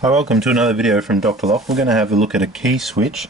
Hi, welcome to another video from Dr. Lock. We're going to have a look at a key switch.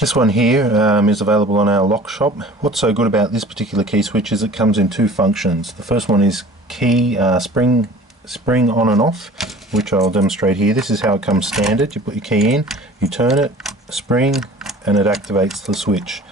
This one here um, is available on our lock shop. What's so good about this particular key switch is it comes in two functions. The first one is key uh, spring spring on and off, which I'll demonstrate here. This is how it comes standard. You put your key in, you turn it, spring, and it activates the switch.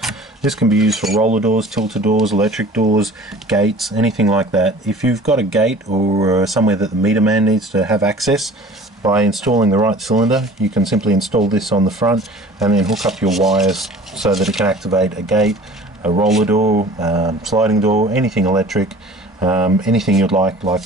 This can be used for roller doors, tilter doors, electric doors, gates, anything like that. If you've got a gate or uh, somewhere that the meter man needs to have access, by installing the right cylinder you can simply install this on the front and then hook up your wires so that it can activate a gate, a roller door, um, sliding door, anything electric, um, anything you'd like, like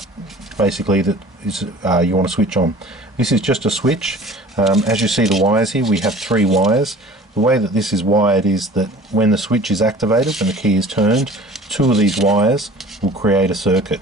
basically that is uh, you want to switch on. This is just a switch. Um, as you see the wires here, we have three wires. The way that this is wired is that when the switch is activated, when the key is turned, two of these wires will create a circuit.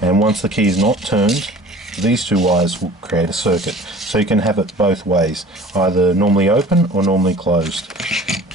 And once the key is not turned, these two wires will create a circuit. So you can have it both ways, either normally open or normally closed.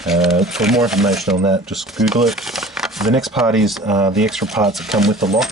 Uh, for more information on that, just Google it. The next part is uh, the extra parts that come with the lock.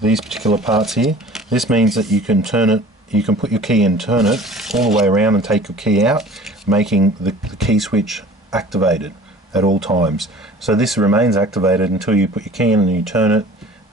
These particular parts here. This means that you can turn it, you can put your key and turn it all the way around and take your key out, making the, the key switch activated at all times. So this remains activated until you put your key in and you turn it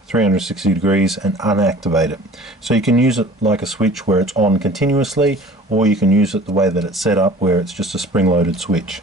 360 degrees and unactivate it. So you can use it like a switch where it's on continuously or you can use it the way that it's set up where it's just a spring-loaded switch.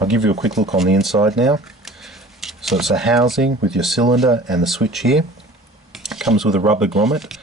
I'll give you a quick look on the inside now. So it's a housing with your cylinder and the switch here. It comes with a rubber grommet.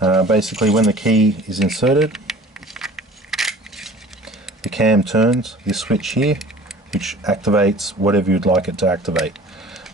Uh, basically when the key is inserted cam turns this switch here which activates whatever you'd like it to activate.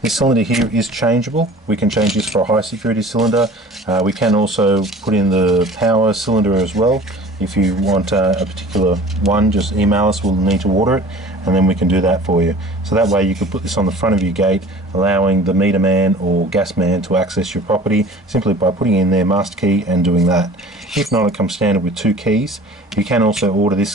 This cylinder here is changeable. We can change this for a high security cylinder. Uh, we can also put in the power cylinder as well. If you want uh, a particular one, just email us, we'll need to order it, and then we can do that for you. So that way you can put this on the front of your gate, allowing the meter man or gas man to access your property simply by putting in their master key and doing that. If not, it comes standard with two keys. You can also order this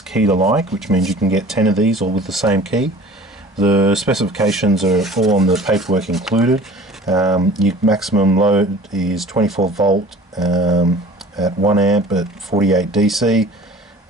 keyed alike, which means you can get 10 of these all with the same key. The specifications are all on the paperwork included. Um, your maximum load is 24 volt um, at 1 amp at 48 DC.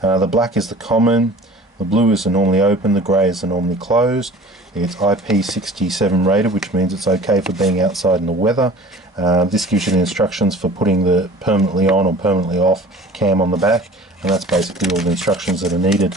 Uh, the black is the common, the blue is the normally open, the grey is the normally closed. It's IP67 rated, which means it's okay for being outside in the weather. Uh, this gives you the instructions for putting the permanently on or permanently off cam on the back, and that's basically all the instructions that are needed.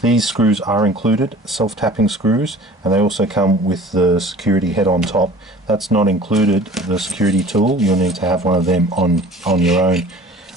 These screws are included, self-tapping screws, and they also come with the security head on top. That's not included, the security tool. You'll need to have one of them on, on your own.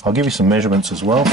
I'll give you some measurements as well.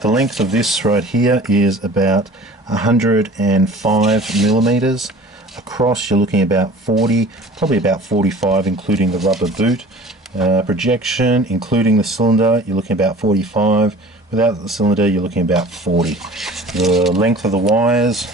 The length of this right here is about 105 millimeters. Across you're looking about 40, probably about 45 including the rubber boot. Uh, projection including the cylinder you're looking about 45 Without the cylinder you're looking about 40. The length of the wires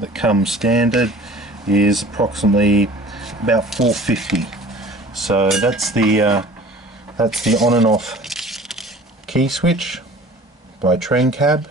that come standard is approximately about 450. So that's the uh, that's the on and off key switch by Trencab,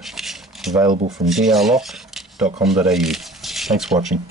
available from drlock.com.au. Thanks for watching.